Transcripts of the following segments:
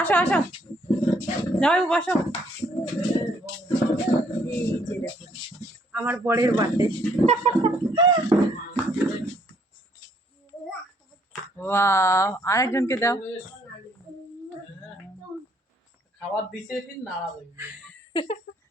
আসো আসো। জামাই বসো। এই যে দেখো আমার বরের বার্থডে। ওয়াও আরেকজনকে দাও। খাবার দিছে ফির নাড়া দেবে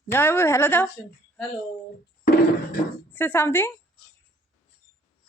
জামাইবাবু হ্যালো দাও। Hello say something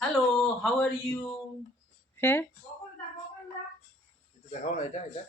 hello how are you ফের দেখাও না এটা এটা।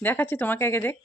দেখাচ্ছি তোমাকে আগে দেখ।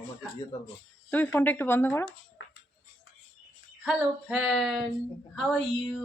আমাকে দিয়ে তারপর। তুমি ফোনটা একটু বন্ধ করো। Hello fan how are you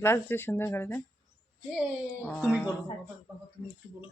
glass দিয়ে সুন্দর করে দে। তুমি বলো তুমি একটু বলো।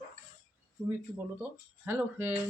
তুমি একটু বলো তো। হ্যালো ফ্যান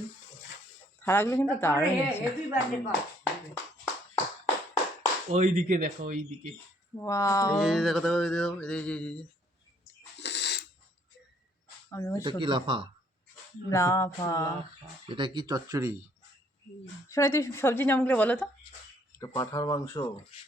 থালাগুলো কিন্তু দারুণ হয়েছে। হ্যাপি বার্থডে পা ওই দিকে দেখো ওই দিকে ওয়াও দেখো দেখো দেখো এই যে। আমি এটা কি লাফা? লাফা। এটা কি চচ্চড়ি? শোনো তুই সবজি নামগুলো বলো তো। এটা পাঠার মাংস।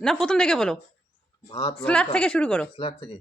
না প্রথম থেকে বলো। ভাত স্যালাড থেকে শুরু করো। স্ল্যাট থেকে?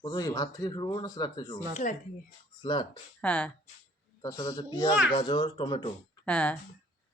প্রথমে কি ভাত থেকে শুরু করব না স্ল্যাট থেকে শুরু করব? স্লাদ থেকে। স্ল্যাট হ্যাঁ। তার সাথে আছে পেঁয়াজ গাজর টমেটো। হ্যাঁ।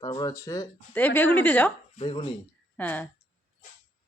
তারপর আছে তো এই বেগুনিতে যাও। বেগুনি। হ্যাঁ।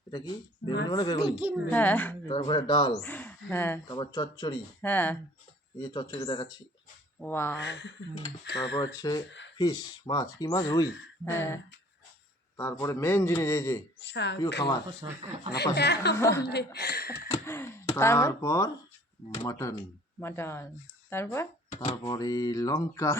এটা কি? বেগুনি মানে বেগুনি। হ্যাঁ। তারপরে ডাল। হ্যাঁ। তারপর চচ্চড়ি। হ্যাঁ। এই যে চচ্চড়ি দেখাচ্ছি। ওয়াও। তারপর হচ্ছে ফিশ মাছ কি মাছ? রুই। হ্যাঁ। তারপরে মেন জিনিস এই যে প্রিয় খাবার তারপর? মাটন মাটন তারপর? তারপর এই লঙ্কা।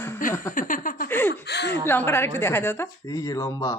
লঙ্কাটা আরেকটু দেখা দাও তো। এই যে লম্বা।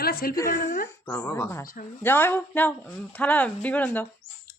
এলা সেলফি করে নেবে তারপর ভাত জামাইবাবু নাও থালা বিবরণ দাও।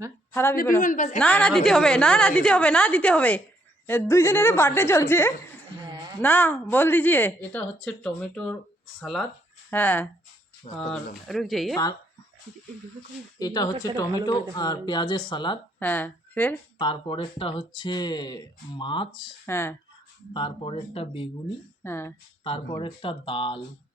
হ্যাঁ? না না দিতে হবে না না দিতে হবে না দিতে হবে। দুইজনের বার্থডে চলছে। না বল দিজিয়ে এটা হচ্ছে টমেটোর সালাদ। হ্যাঁ। আর রুক যাইয়ে এটা হচ্ছে টমেটো আর পেঁয়াজের সালাদ। হ্যাঁ ফের? তারপরেরটা হচ্ছে মাছ। হ্যাঁ। তারপরেরটা বেগুনি। হ্যাঁ। তারপরেরটা ডাল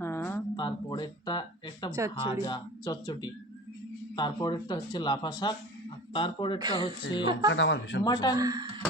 হ্যাঁ। তারপরেরটা একটা চচ্চড়ি। ভাজা চচ্চটি তারপরেরটা হচ্ছে লাফা শাক। তারপরেরটা হচ্ছে লঙ্কাটা আমার ভীষণ মাটন।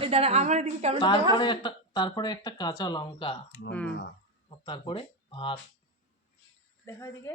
এই দাঁড়া আমার এদিকে কেমন তারপরে একটা তারপরে একটা কাঁচা লঙ্কা। তারপরে ভাত। দেখো এদিকে।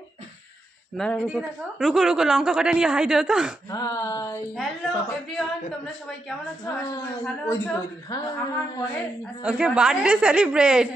না রুকো রুকো রুকো লঙ্কা কটা নিয়ে হাই দাও তো। হাই। হ্যালো এভরিওয়ান তোমরা সবাই কেমন আছো? আশা করি ভালো আছো। ওইদিকে তো হাই। আমার বরের ওকে বার্থডে সেলিব্রেট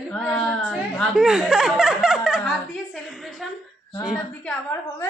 হাত দিয়ে সেলিব্রেশন সন্ধ্যার দিকে আবার হবে।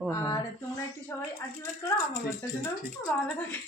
আর তোমরা একটু সবাই আশীর্বাদ করো আমার যেন ভালো থাকে।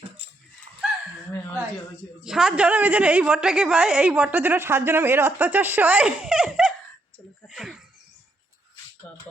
সাত জনমে যেন এই বরটাকে পায় এই বরটা যেন সাত জনম এর অত্যাচার সয়।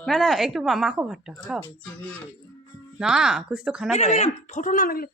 না না একটু মা- মাখো ভাতটা খাও। না কুছ তো খানা ফটো না লাগলে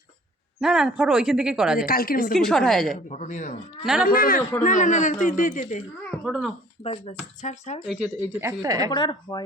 না না ফটো ওইখান থেকে করা যায়। কালকের মতো স্ক্রিনশট হয়ে যায়। ফটো নিয়ে নাও। না না ফটো নাও, ফটো না না না তুই দে দে দে। ফটো নাও। বাস বাস ছাড় ছাড়। এইটা এইটা থেকে আর হয় না।